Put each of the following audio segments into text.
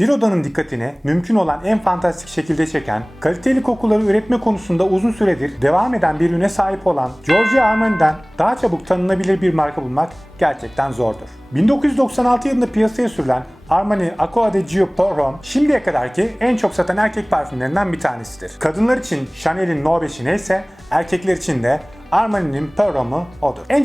Bir odanın dikkatini mümkün olan en fantastik şekilde çeken, kaliteli kokuları üretme konusunda uzun süredir devam eden bir ürüne sahip olan Giorgio Armani'den daha çabuk tanınabilir bir marka bulmak gerçekten zordur. 1996 yılında piyasaya sürülen Armani Acqua di Gio Pour şimdiye kadarki en çok satan erkek parfümlerinden bir tanesidir. Kadınlar için Chanel'in No 5'i neyse erkekler için de Armani'nin Perrom'u odur. En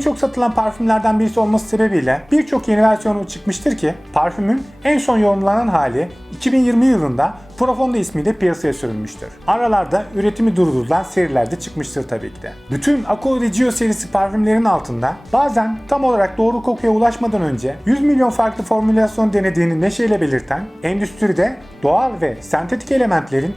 çok satılan parfümlerden birisi olması sebebiyle birçok yeni versiyonu çıkmıştır ki parfümün en son yorumlanan hali 2020 yılında Profondo ismiyle piyasaya sürülmüştür. Aralarda üretimi durdurulan serilerde çıkmıştır tabii ki de. Bütün Acqua di Gio serisi parfümlerin altında bazen tam olarak doğru kokuya ulaşmadan önce 100 milyon farklı formülasyon denediğini neşeyle belirten, endüstride doğal ve sentetik elementlerin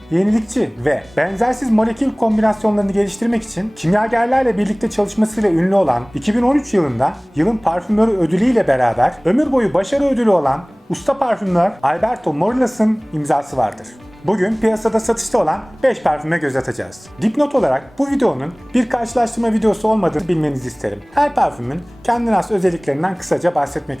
yenilikçi ve benzersiz molekül kombinasyonlarını geliştirmek için kimyagerlerle birlikte çalışmasıyla ünlü olan 2013 yılında yılın parfümörü ödülüyle beraber ömür boyu başarı ödülü olan usta parfümör Alberto Morillas'ın imzası vardır. Bugün piyasada satışta olan 5 parfüme göz atacağız. Dipnot olarak bu videonun bir karşılaştırma videosu olmadığını bilmenizi isterim. Her parfümün kendine has özelliklerinden kısaca bahsetmek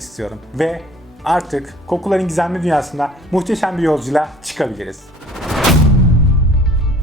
istiyorum. Ve artık kokuların gizemli dünyasında muhteşem bir yolculuğa çıkabiliriz.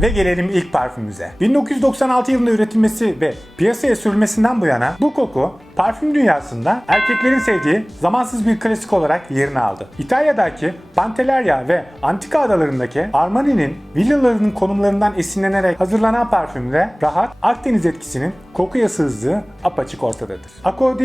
Ve gelelim ilk parfümümüze. 1996 yılında üretilmesi ve piyasaya sürülmesinden bu yana bu koku parfüm dünyasında erkeklerin sevdiği zamansız bir klasik olarak yerini aldı. İtalya'daki Pantelleria ve Antika adalarındaki Armani'nin villalarının konumlarından esinlenerek hazırlanan parfümde rahat Akdeniz etkisinin kokuya sızdığı apaçık ortadadır. Acqua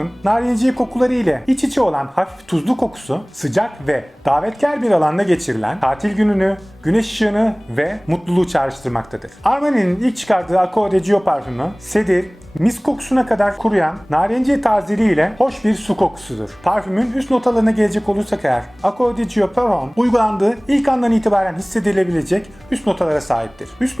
narinciye kokuları ile iç içe olan hafif tuzlu kokusu sıcak ve davetkar bir alanda geçirilen tatil gününü, güneş ışığını ve mutluluğu çağrıştırmaktadır. Armani'nin ilk çıkardığı Acqua di parfümü sedir, mis kokusuna kadar kuruyan narenciye tazeliği ile hoş bir su kokusudur. Parfümün üst notalarına gelecek olursak eğer Acqua di Gio Perron uygulandığı ilk andan itibaren hissedilebilecek üst notalara sahiptir. Üst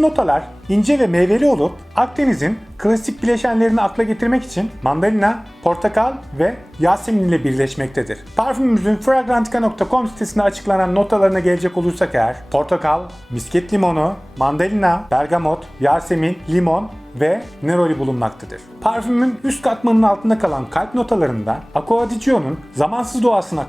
notalar ince ve meyveli olup Akdeniz'in klasik bileşenlerini akla getirmek için mandalina, portakal ve yasemin ile birleşmektedir. Parfümümüzün fragrantica.com sitesinde açıklanan notalarına gelecek olursak eğer portakal, misket limonu, mandalina, bergamot, yasemin, limon ve neroli bulunmaktadır. Parfümün üst katmanının altında kalan kalp notalarında Acqua di Gio'nun zamansız doğasına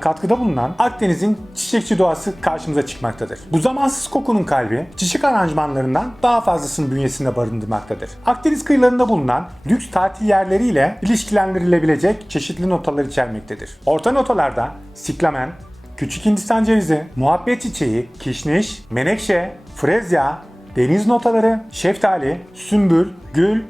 katkıda bulunan Akdeniz'in çiçekçi doğası karşımıza çıkmaktadır. Bu zamansız kokunun kalbi çiçek aranjmanlarından daha fazlasını bünyesinde barındırmaktadır. Akdeniz kıyılarında bulunan lüks tatil yerleriyle ilişkilendirilebilecek çeşitli notalar içermektedir. Orta notalarda siklamen, küçük hindistan cevizi, muhabbet çiçeği, kişniş, menekşe, frezya, deniz notaları, şeftali, sümbül, gül,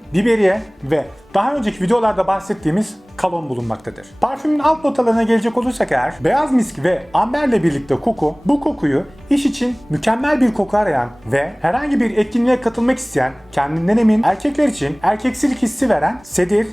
biberiye ve daha önceki videolarda bahsettiğimiz kalon bulunmaktadır. Parfümün alt notalarına gelecek olursak eğer beyaz misk ve amberle birlikte koku bu kokuyu iş için mükemmel bir koku arayan ve herhangi bir etkinliğe katılmak isteyen kendinden emin erkekler için erkeksilik hissi veren sedir,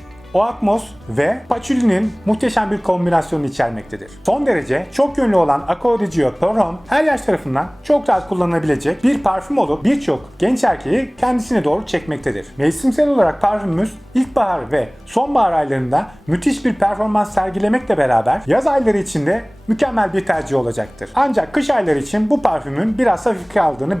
Oakmos ve Patchouli'nin muhteşem bir kombinasyonunu içermektedir. Son derece çok yönlü olan Acqua di Gio Perron her yaş tarafından çok rahat kullanılabilecek bir parfüm olup birçok genç erkeği kendisine doğru çekmektedir. Mevsimsel olarak parfümümüz ilkbahar ve sonbahar aylarında müthiş bir performans sergilemekle beraber yaz ayları içinde mükemmel bir tercih olacaktır. Ancak kış ayları için bu parfümün biraz hafif kaldığını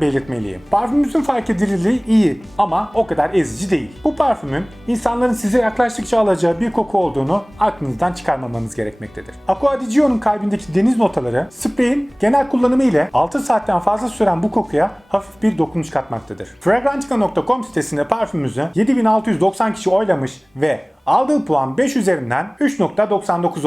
belirtmeliyim. Parfümümüzün fark edilirliği iyi ama o kadar ezici değil. Bu parfümün insanların size yaklaştıkça alacağı bir koku olduğunu aklınızdan çıkarmamanız gerekmektedir. Acqua di Gio'nun kalbindeki deniz notaları spreyin genel kullanımı ile 6 saatten fazla süren bu kokuya hafif bir dokunuş katmaktadır. Fragrantica.com sitesinde parfümümüzü 7690 kişi oylamış ve Aldığı puan 5 üzerinden 3.99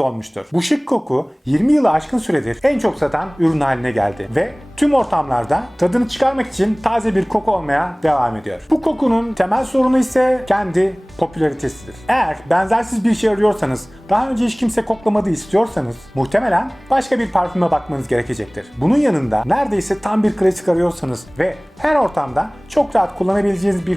olmuştur. Bu şık koku 20 yılı aşkın süredir en çok satan ürün haline geldi ve tüm ortamlarda tadını çıkarmak için taze bir koku olmaya devam ediyor. Bu kokunun temel sorunu ise kendi popülaritesidir. Eğer benzersiz bir şey arıyorsanız, daha önce hiç kimse koklamadı istiyorsanız muhtemelen başka bir parfüme bakmanız gerekecektir. Bunun yanında neredeyse tam bir klasik arıyorsanız ve her ortamda çok rahat kullanabileceğiniz bir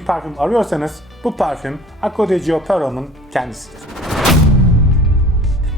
parfüm arıyorsanız bu parfüm Acqua di Gio Perrom'un kendisidir.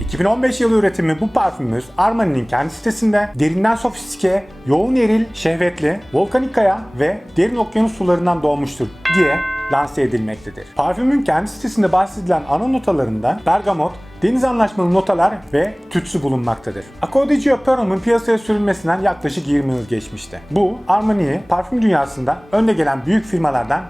2015 yılı üretimi bu parfümümüz Armani'nin kendi sitesinde derinden sofistike, yoğun eril, şehvetli, volkanik kaya ve derin okyanus sularından doğmuştur diye lanse edilmektedir. Parfümün kendi sitesinde bahsedilen ana notalarında bergamot, deniz anlaşmalı notalar ve tütsü bulunmaktadır. Acqua di Gio Perrom'un piyasaya sürülmesinden yaklaşık 20 yıl geçmişti. Bu Armani'yi parfüm dünyasında önde gelen büyük firmalardan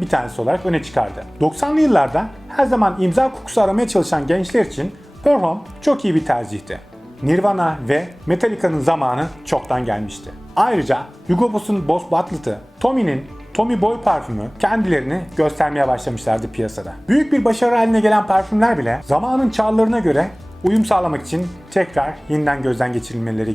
bir tanesi olarak öne çıkardı. 90'lı yıllarda her zaman imza kokusu aramaya çalışan gençler için Perron çok iyi bir tercihti. Nirvana ve Metallica'nın zamanı çoktan gelmişti. Ayrıca Hugo Boss'un Boss Butlet'ı, Tommy'nin Tommy Boy parfümü kendilerini göstermeye başlamışlardı piyasada. Büyük bir başarı haline gelen parfümler bile zamanın çağlarına göre uyum sağlamak için tekrar yeniden gözden geçirilmeleri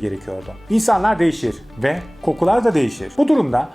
gerekiyordu. İnsanlar değişir ve kokular da değişir. Bu durumda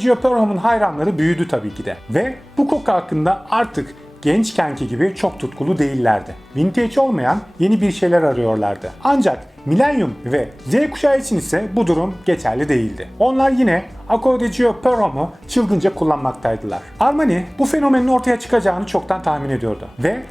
Gio Perfume'un hayranları büyüdü tabii ki de. Ve bu koku hakkında artık gençkenki gibi çok tutkulu değillerdi. Vintage olmayan yeni bir şeyler arıyorlardı. Ancak Millennium ve Z kuşağı için ise bu durum geçerli değildi. Onlar yine Acqua di Perfume'u çılgınca kullanmaktaydılar. Armani bu fenomenin ortaya çıkacağını çoktan tahmin ediyordu ve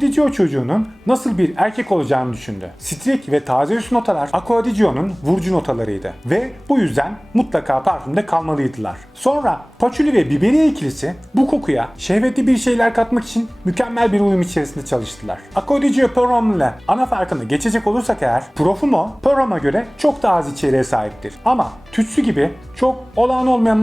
Gio çocuğunun nasıl bir erkek olacağını düşündü. Strik ve taze üst notalar Gio'nun vurucu notalarıydı ve bu yüzden mutlaka parfümde kalmalıydılar. Sonra Patchouli ve Biberiye ikilisi bu kokuya şehvetli bir şeyler katmak için mükemmel bir uyum içerisinde çalıştılar. Acqua di Perfume ile ana farkını geçecek olursak eğer Profumo Perfume'a göre çok daha az içeriğe sahiptir. Ama tütsü gibi çok olağan olmayan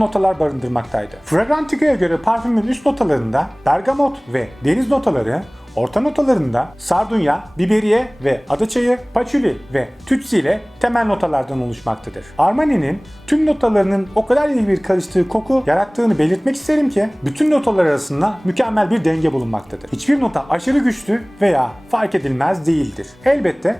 notalar barındırmaktaydı. Fragrantica'ya göre parfümün üst notalarında bergamot ve deniz notaları, orta notalarında sardunya, biberiye ve adaçayı, patchouli ve tütsü ile temel notalardan oluşmaktadır. Armani'nin tüm notalarının o kadar iyi bir karıştığı koku yarattığını belirtmek isterim ki bütün notalar arasında mükemmel bir denge bulunmaktadır. Hiçbir nota aşırı güçlü veya fark edilmez değildir. Elbette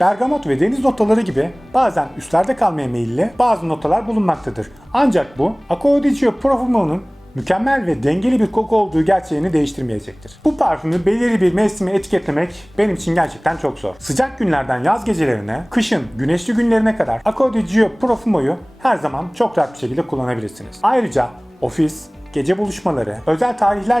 bergamot ve deniz notaları gibi bazen üstlerde kalmaya meyilli bazı notalar bulunmaktadır. Ancak bu Acqua di Gio Profumo'nun mükemmel ve dengeli bir koku olduğu gerçeğini değiştirmeyecektir. Bu parfümü belirli bir mevsime etiketlemek benim için gerçekten çok zor. Sıcak günlerden yaz gecelerine, kışın güneşli günlerine kadar Acqua di Gio Profumo'yu her zaman çok rahat bir şekilde kullanabilirsiniz. Ayrıca ofis, gece buluşmaları, özel tarihler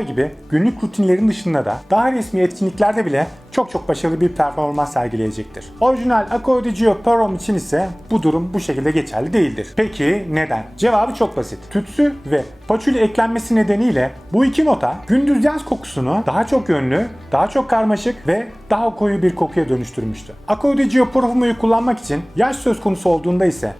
gibi günlük rutinlerin dışında da daha resmi etkinliklerde bile çok çok başarılı bir performans sergileyecektir. Orijinal Gio Perfume için ise bu durum bu şekilde geçerli değildir. Peki neden? Cevabı çok basit. Tütsü ve patchouli eklenmesi nedeniyle bu iki nota gündüz yaz kokusunu daha çok yönlü, daha çok karmaşık ve daha koyu bir kokuya dönüştürmüştü. Acqua di Gio Profumo'yu kullanmak için yaş söz konusu olduğunda ise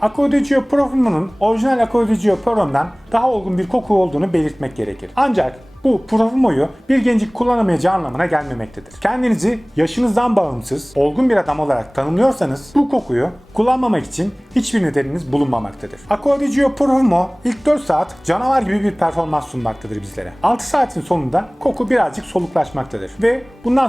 Acqua di Gio Profumo'nun orijinal Acqua di Gio Perfume'dan daha olgun bir koku olduğunu belirtmek gerekir. Ancak bu Profumo'yu bir gencin kullanamayacağı anlamına gelmemektedir. Kendinizi yaşınızdan bağımsız, olgun bir adam olarak tanımlıyorsanız bu kokuyu kullanmamak için hiçbir nedeniniz bulunmamaktadır. Acqua di Gio Profumo ilk 4 saat canavar gibi bir performans sunmaktadır bizlere. 6 saatin sonunda koku birazcık soluklaşmaktadır ve bundan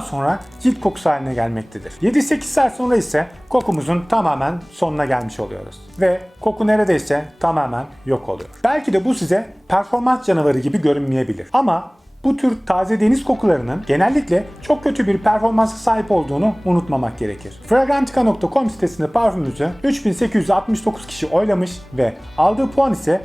sonra cilt kokusu haline gelmektedir. 7-8 saat sonra ise kokumuzun tamamen sonuna gelmiş oluyoruz. Ve koku neredeyse tamamen yok oluyor. Belki de bu size performans canavarı gibi görünmeyebilir. Ama bu tür taze deniz kokularının genellikle çok kötü bir performansa sahip olduğunu unutmamak gerekir. Fragrantica.com sitesinde parfümümüzü 3869 kişi oylamış ve aldığı puan ise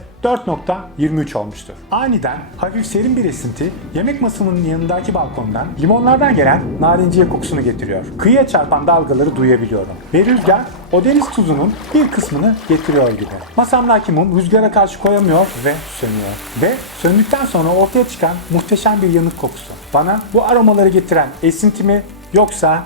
4.23 olmuştur. Aniden hafif serin bir esinti yemek masamın yanındaki balkondan limonlardan gelen narinciye kokusunu getiriyor. Kıyıya çarpan dalgaları duyabiliyorum. Ve rüzgar o deniz tuzunun bir kısmını getiriyor gibi. Masamdaki mum rüzgara karşı koyamıyor ve sönüyor. Ve söndükten sonra ortaya çıkan muhteşem bir yanık kokusu. Bana bu aromaları getiren esinti mi yoksa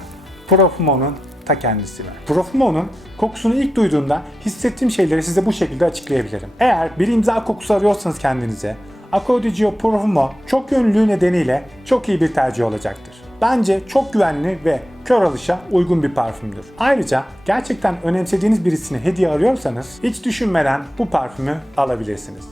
Profumo'nun ta kendisi mi? Profumo'nun kokusunu ilk duyduğumda hissettiğim şeyleri size bu şekilde açıklayabilirim. Eğer bir imza kokusu arıyorsanız kendinize, Acqua di Gio Profumo çok yönlülüğü nedeniyle çok iyi bir tercih olacaktır. Bence çok güvenli ve kör alışa uygun bir parfümdür. Ayrıca gerçekten önemsediğiniz birisine hediye arıyorsanız hiç düşünmeden bu parfümü alabilirsiniz.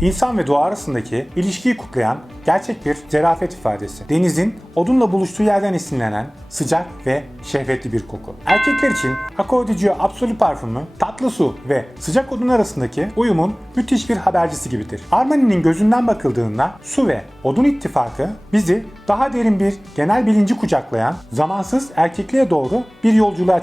İnsan ve doğa arasındaki ilişkiyi kutlayan gerçek bir zarafet ifadesi. Denizin odunla buluştuğu yerden esinlenen sıcak ve şehvetli bir koku. Erkekler için Acqua di Gio Absolu parfümü tatlı su ve sıcak odun arasındaki uyumun müthiş bir habercisi gibidir. Armani'nin gözünden bakıldığında su ve odun ittifakı bizi daha derin bir genel bilinci kucaklayan zamansız erkekliğe doğru bir yolculuğa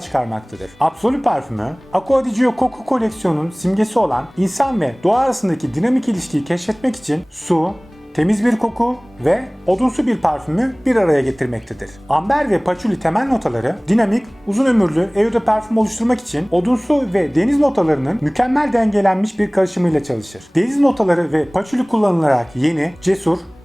çıkarmaktadır. Absolu parfümü Acqua di Gio koku koleksiyonunun simgesi olan insan ve doğa arasındaki dinamik ilişkiyi keşfetmek için su, temiz bir koku ve odunsu bir parfümü bir araya getirmektedir. Amber ve patchouli temel notaları dinamik, uzun ömürlü eau parfüm oluşturmak için odunsu ve deniz notalarının mükemmel dengelenmiş bir karışımıyla çalışır. Deniz notaları ve patchouli kullanılarak yeni, cesur,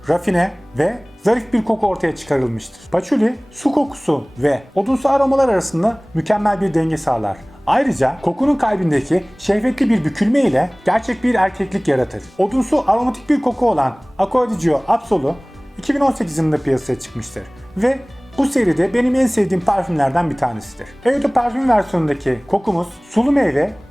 rafine ve zarif bir koku ortaya çıkarılmıştır. Patchouli su kokusu ve odunsu aromalar arasında mükemmel bir denge sağlar. Ayrıca kokunun kalbindeki şehvetli bir bükülme ile gerçek bir erkeklik yaratır. Odunsu aromatik bir koku olan Acqua di Gio Absolu 2018 yılında piyasaya çıkmıştır ve Bu seride benim en sevdiğim parfümlerden bir tanesidir. Eau de Parfüm versiyonundaki kokumuz sulu meyve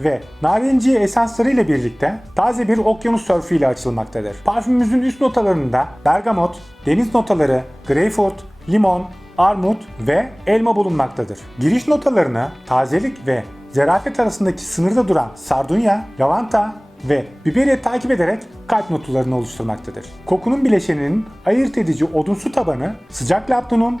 ve narenciye esansları ile birlikte taze bir okyanus sörfü ile açılmaktadır. Parfümümüzün üst notalarında bergamot, deniz notaları, greyfurt, limon, armut ve elma bulunmaktadır. Giriş notalarını tazelik ve zarafet arasındaki sınırda duran sardunya, lavanta ve biberiye takip ederek kalp notalarını oluşturmaktadır. Kokunun bileşeninin ayırt edici odunsu tabanı sıcak labdanum,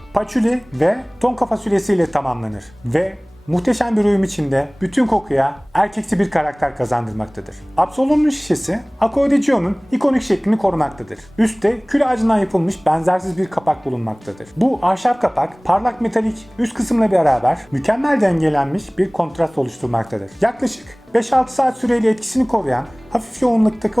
paçuli ve tonka fasulyesiyle tamamlanır ve muhteşem bir uyum içinde bütün kokuya erkeksi bir karakter kazandırmaktadır. Absolu'nun şişesi Acqua di Gio'nun ikonik şeklini korumaktadır. Üstte kül ağacından yapılmış benzersiz bir kapak bulunmaktadır. Bu ahşap kapak parlak metalik üst kısımla beraber mükemmel dengelenmiş bir kontrast oluşturmaktadır. Yaklaşık 5-6 saat süreyle etkisini koruyan hafif yoğunluktaki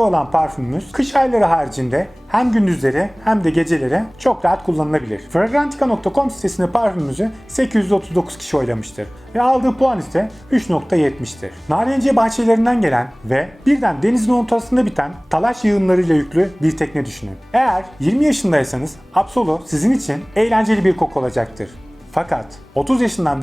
olan parfümümüz kış ayları haricinde hem gündüzleri hem de geceleri çok rahat kullanılabilir. Fragrantica.com sitesinde parfümümüzü 839 kişi oylamıştır ve aldığı puan ise 3.70'tir. Narenciye bahçelerinden gelen ve birden denizin ortasında biten talaş yığınlarıyla yüklü bir tekne düşünün. Eğer 20 yaşındaysanız Absolo sizin için eğlenceli bir koku olacaktır. Fakat 30 yaşından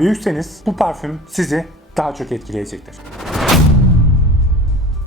büyükseniz bu parfüm sizi daha çok etkileyecektir.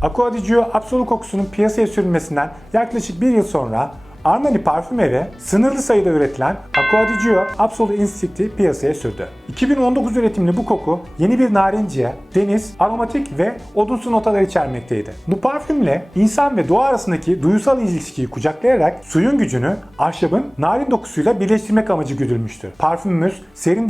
Acqua di Gio Absolu kokusunun piyasaya sürülmesinden yaklaşık bir yıl sonra Armani parfüm evi sınırlı sayıda üretilen Acqua di Gio Absolu Instinct'i piyasaya sürdü. 2019 üretimli bu koku yeni bir narenciye, deniz, aromatik ve odunsu notalar içermekteydi. Bu parfümle insan ve doğa arasındaki duygusal ilişkiyi kucaklayarak suyun gücünü ahşabın narin dokusuyla birleştirmek amacı güdülmüştür. Parfümümüz serin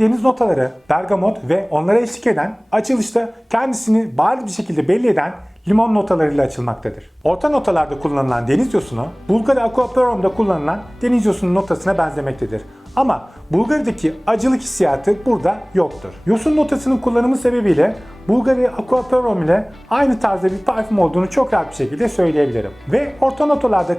deniz notaları, bergamot ve onlara eşlik eden açılışta kendisini bariz bir şekilde belli eden limon notalarıyla açılmaktadır. Orta notalarda kullanılan deniz yosunu, Bulgari Aquaperum'da kullanılan deniz yosunun notasına benzemektedir. Ama Bulgari'deki acılık hissiyatı burada yoktur. Yosun notasının kullanımı sebebiyle Bulgari Aquaperum ile aynı tarzda bir parfüm olduğunu çok rahat bir şekilde söyleyebilirim. Ve orta notalarda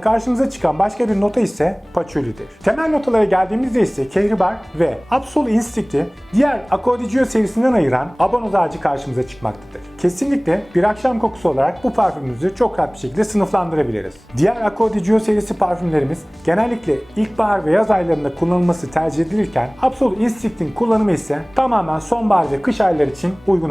karşımıza çıkan başka bir nota ise paçulidir. Temel notalara geldiğimizde ise kehribar ve Absol Instinct'i diğer Acqua di Gio serisinden ayıran abanoz ağacı karşımıza çıkmaktadır. Kesinlikle bir akşam kokusu olarak bu parfümümüzü çok rahat bir şekilde sınıflandırabiliriz. Diğer Acqua di Gio serisi parfümlerimiz genellikle ilkbahar ve yaz aylarında kullanılması tercih edilirken Absol Instinct'in kullanımı ise tamamen sonbahar ve kış ayları için uygun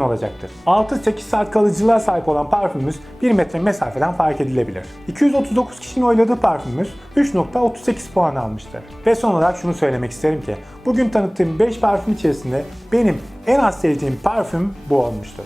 olacaktır. 6-8 saat kalıcılığa sahip olan parfümümüz 1 metre mesafeden fark edilebilir. 239 kişinin oyladığı parfümümüz 3.38 puan almıştır. Ve son olarak şunu söylemek isterim ki bugün tanıttığım 5 parfüm içerisinde benim en az sevdiğim parfüm bu olmuştur.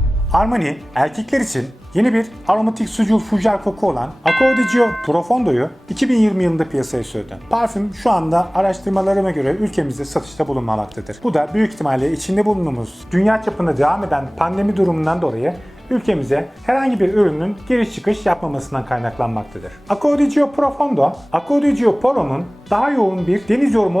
Armani erkekler için yeni bir aromatik sucul fujar koku olan Acqua di Gio Profondo'yu 2020 yılında piyasaya sürdü. Parfüm şu anda araştırmalarıma göre ülkemizde satışta bulunmamaktadır. Bu da büyük ihtimalle içinde bulunduğumuz dünya çapında devam eden pandemi durumundan dolayı ülkemize herhangi bir ürünün giriş çıkış yapmamasından kaynaklanmaktadır. Acqua di Gio Profondo, Acqua di Gio Poro'nun daha yoğun bir deniz yorumu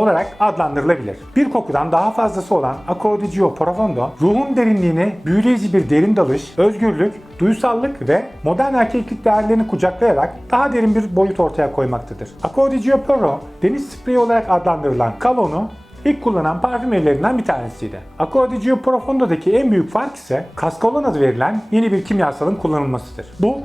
olarak adlandırılabilir. Bir kokudan daha fazlası olan Acqua di Gio Profondo, ruhun derinliğine büyüleyici bir derin dalış, özgürlük, duysallık ve modern erkeklik değerlerini kucaklayarak daha derin bir boyut ortaya koymaktadır. Acqua di Gio Poro, deniz spreyi olarak adlandırılan kalonu İlk kullanan parfüm ellerinden bir tanesiydi. Acqua di Gio Profondo'daki en büyük fark ise Cascolon adı verilen yeni bir kimyasalın kullanılmasıdır. Bu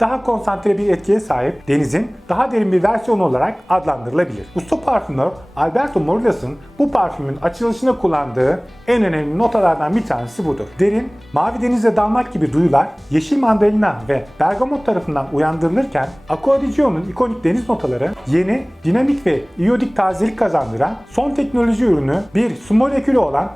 daha konsantre bir etkiye sahip denizin daha derin bir versiyonu olarak adlandırılabilir. Usta parfümör Alberto Morillas'ın bu parfümün açılışında kullandığı en önemli notalardan bir tanesi budur. Derin, mavi denize dalmak gibi duyular yeşil mandalina ve bergamot tarafından uyandırılırken Acqua di Gio'nun ikonik deniz notaları yeni, dinamik ve iyodik tazelik kazandıran son teknoloji ürünü bir su molekülü olan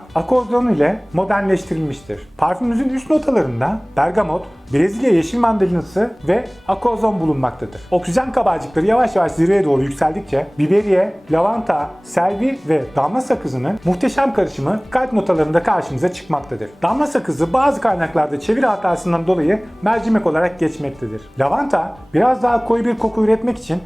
akozon ile modernleştirilmiştir. Parfümümüzün üst notalarında bergamot, Brezilya yeşil mandalinası ve akozon bulunmaktadır. Oksijen kabarcıkları yavaş yavaş zirveye doğru yükseldikçe biberiye, lavanta, selvi ve damla sakızının muhteşem karışımı kalp notalarında karşımıza çıkmaktadır. Damla sakızı bazı kaynaklarda çeviri hatasından dolayı mercimek olarak geçmektedir. Lavanta biraz daha koyu bir koku üretmek için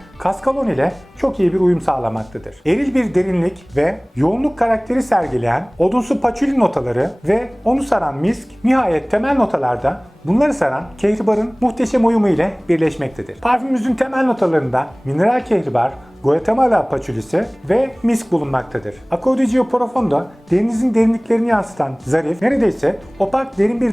kaskalon ile çok iyi bir uyum sağlamaktadır. Eril bir derinlik ve yoğunluk karakteri sergileyen odunsu paçuli notaları ve onu saran misk nihayet temel notalarda Bunları saran kehribarın muhteşem uyumu ile birleşmektedir. Parfümümüzün temel notalarında mineral kehribar, Guatemala paçulisi ve misk bulunmaktadır. Acqua di Gio Profondo denizin derinliklerini yansıtan zarif, neredeyse opak derin bir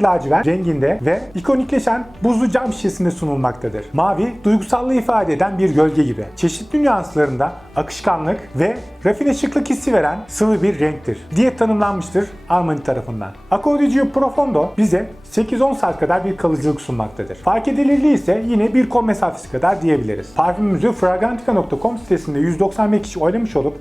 lacivert renginde ve ikonikleşen buzlu cam şişesinde sunulmaktadır. Mavi, duygusallığı ifade eden bir gölge gibi. Çeşitli nüanslarında akışkanlık ve rafine şıklık hissi veren sıvı bir renktir diye tanımlanmıştır Armani tarafından. Acqua di Gio Profondo bize 8-10 saat kadar bir kalıcılık sunmaktadır. Fark edilirliği ise yine bir kol mesafesi kadar diyebiliriz. Parfümümüzü fragrantica.com sitesinde 195 kişi oylamış olup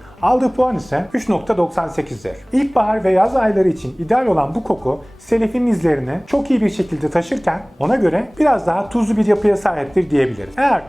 aldığı puan ise 3.98'dir. İlkbahar ve yaz ayları için ideal olan bu koku selefinin izlerini çok iyi bir şekilde taşırken ona göre biraz daha tuzlu bir yapıya sahiptir diyebiliriz. Eğer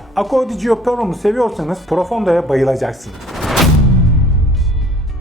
Gio Profondo seviyorsanız Profondo'ya bayılacaksınız.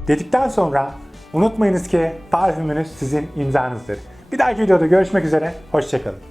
Dedikten sonra unutmayınız ki parfümünüz sizin imzanızdır. Bir dahaki videoda görüşmek üzere, hoşçakalın.